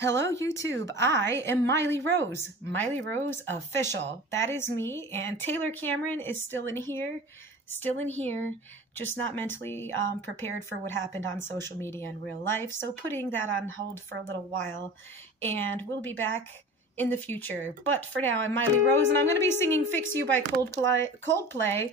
Hello, YouTube. I am Mylee Rose, Mylee Rose Official. That is me, and Taylor Cameron is still in here, still in here, just not mentally um, prepared for what happened on social media in real life. So, putting that on hold for a little while, and we'll be back in the future. But for now, I'm Mylee Rose, and I'm going to be singing Fix You by Coldplay. Coldplay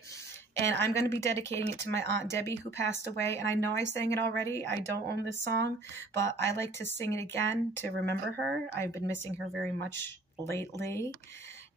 and I'm going to be dedicating it to my Aunt Debbie who passed away. And I know I sang it already. I don't own this song, but I like to sing it again to remember her. I've been missing her very much lately.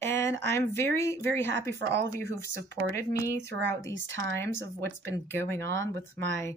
And I'm very, very happy for all of you who've supported me throughout these times of what's been going on with my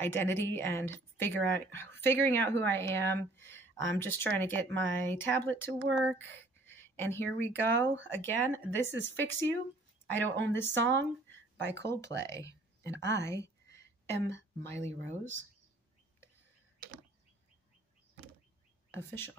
identity and figure out figuring out who I am. I'm just trying to get my tablet to work. And here we go. Again, this is Fix You. I don't own this song, by Coldplay. And I am Mylee Rose, official.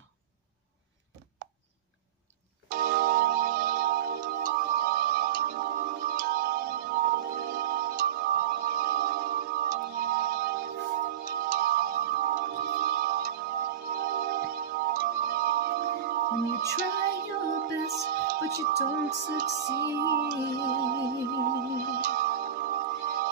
When you try your best, but you don't succeed.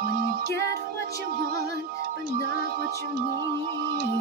When you get what you want, but not what you need.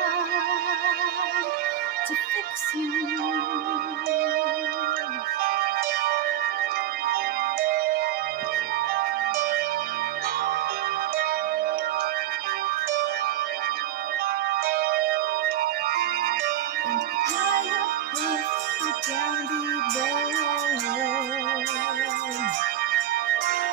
but down below.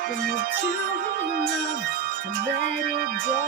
When you're too in love let it go.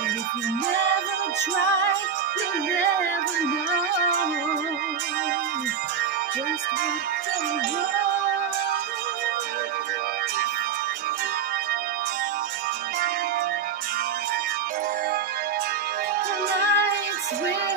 And if you never try, you'll never know just what the road. The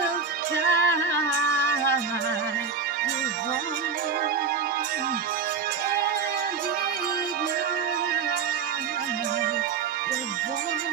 I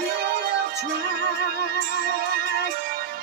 will try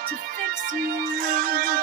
to fix you.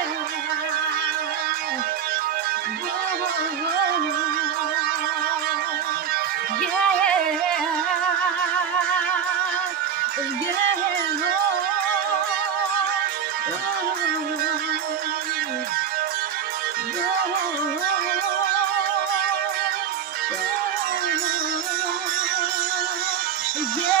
Yeah,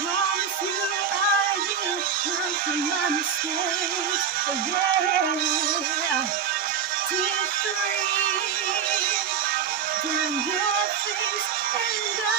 promise you I will learn from my mistakes. Oh yeah. Stream down your face and I,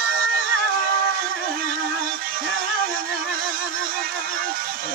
oh,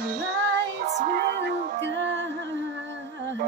lights will guide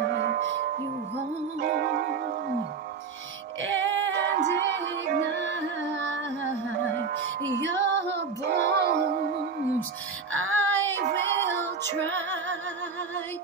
try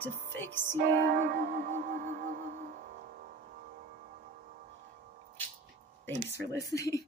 to fix you. Thanks for listening.